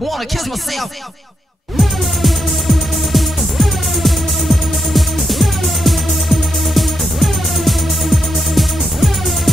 Wanna kiss myself.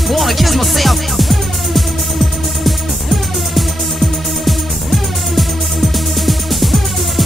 Wanna kiss myself.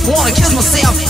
Wanna kiss myself.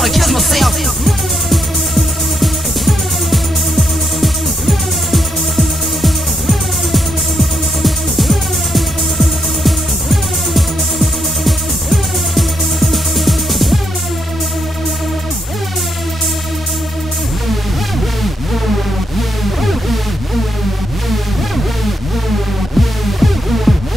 Wanna kiss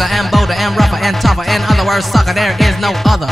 bigger and bolder and rougher and tougher. In other words, sucker, there is no other.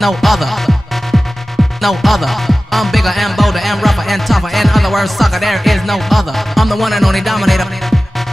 No other. No other. I'm bigger and bolder and rougher and tougher. In other words, sucker, there is no other. I'm the one and only dominator.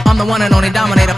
I'm the one and only dominator.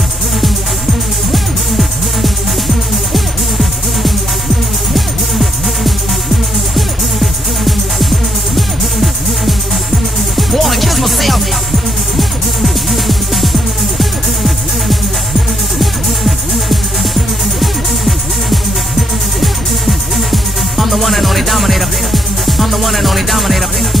One and only dominator.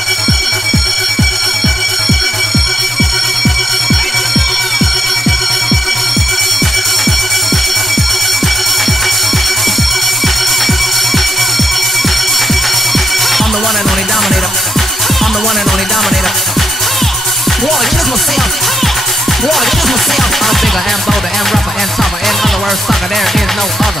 Sucker, there is no other.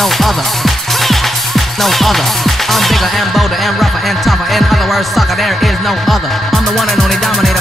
No other. No other. I'm bigger and bolder and rougher and tougher. In other words, sucker, there is no other. I'm the one and only dominator.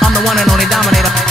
I'm the one and only dominator.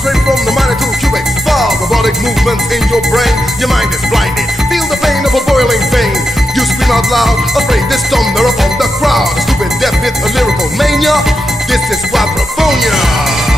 straight from the mind to Cubic. Far robotic movements in your brain. Your mind is blinded. Feel the pain of a boiling vein. You scream out loud, afraid this thunder upon the crowd. A stupid death with a lyrical mania. This is quadrophonia.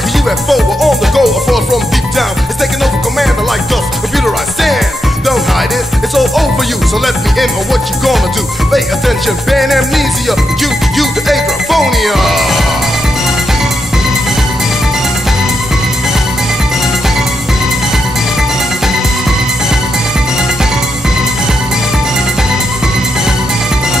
like a UFO or on the go or fall from deep down. It's taking over commander like dust, computerized sand. Don't hide it, it's all over you. So let me in on what you gonna do. Pay attention, ban amnesia. You, you, the quadrophonia.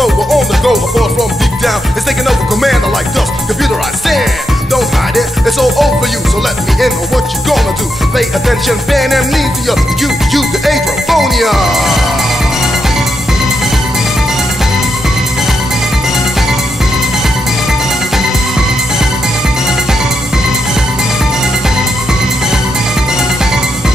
foe or on the go. A force from deep down is taking over command. I like dust, computerized sand don't hide it. It's all over you, so let me in on what you gonna do. Pay attention, ban amnesia, you, you, the Quadrophonia.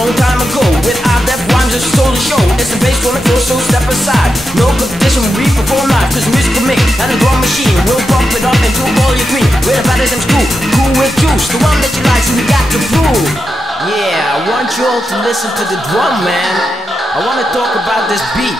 Long time ago with our deaf rhymes just stole the show. It's the bass drum and flow, so step aside. No competition, we perform live, cause music can make and a drum machine. We'll pump it up until all you green. We're the baddest in school, cool with juice, the one that you like, so we got to prove. Yeah, I want you all to listen to the drum, man. I wanna talk about this beat.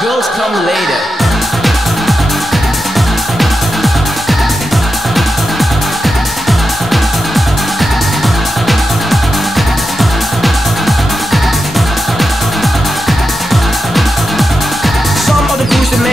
Girls come later.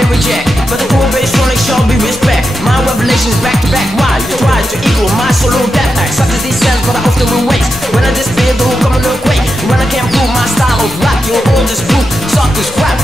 Reject But the core bass sonic shall be respect. My revelations back to back Why? You to equal my solo death pack Such as these sounds but I often will waste When I disappear the whole come no quake. When I can't prove my style of rap You're all just proof, suck this crap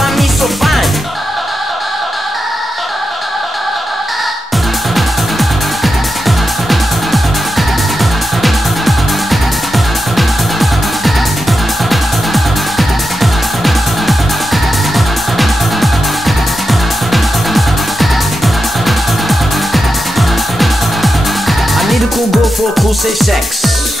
for cool safe sex.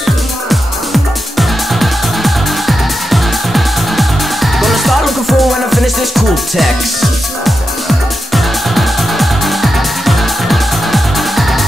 Gonna start looking for when I finish this cool text.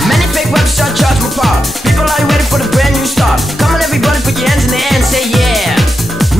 Many fake websites charge my part. People are ready for the brand new start? Come on, everybody, put your hands in the air and say yeah.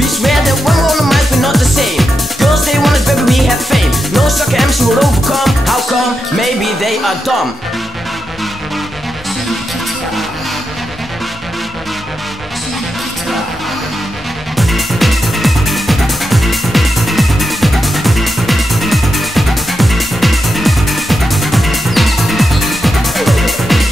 We swear that when we're on the mic, we're not the same. Girls, they want us, baby, we have fame. No sucker MC will overcome. How come? Maybe they are dumb.